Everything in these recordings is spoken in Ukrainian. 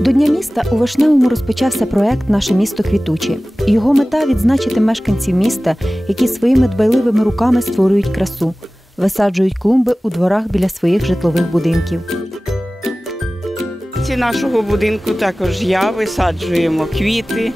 До Дня міста у Вишневому розпочався проект Наше місто квітуче. Його мета відзначити мешканців міста, які своїми дбайливими руками створюють красу, висаджують клумби у дворах біля своїх житлових будинків. Ці нашого будинку також я висаджуємо квіти,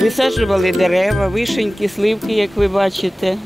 висаджували дерева, вишеньки, сливки, як ви бачите.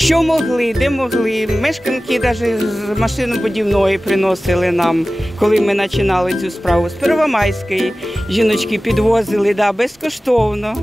Що могли, де могли. Мешканки навіть з машинобудівної приносили нам, коли ми починали цю справу. З Первомайської жіночки підвозили да, безкоштовно.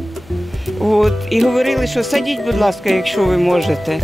От, і говорили, що садіть, будь ласка, якщо ви можете.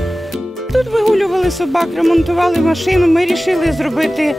Тут вигулювали собак, ремонтували машину. Ми вирішили зробити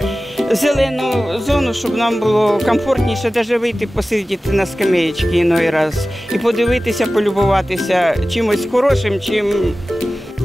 зелену зону, щоб нам було комфортніше навіть вийти посидіти на скамеєчки іной раз і подивитися, полюбуватися чимось хорошим, чим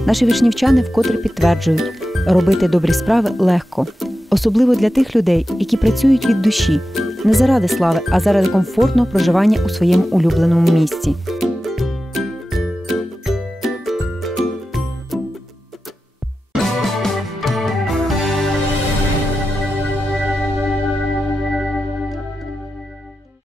Наші вишнівчани вкотре підтверджують, робити добрі справи легко, особливо для тих людей, які працюють від душі, не заради слави, а заради комфортного проживання у своєму улюбленому місці.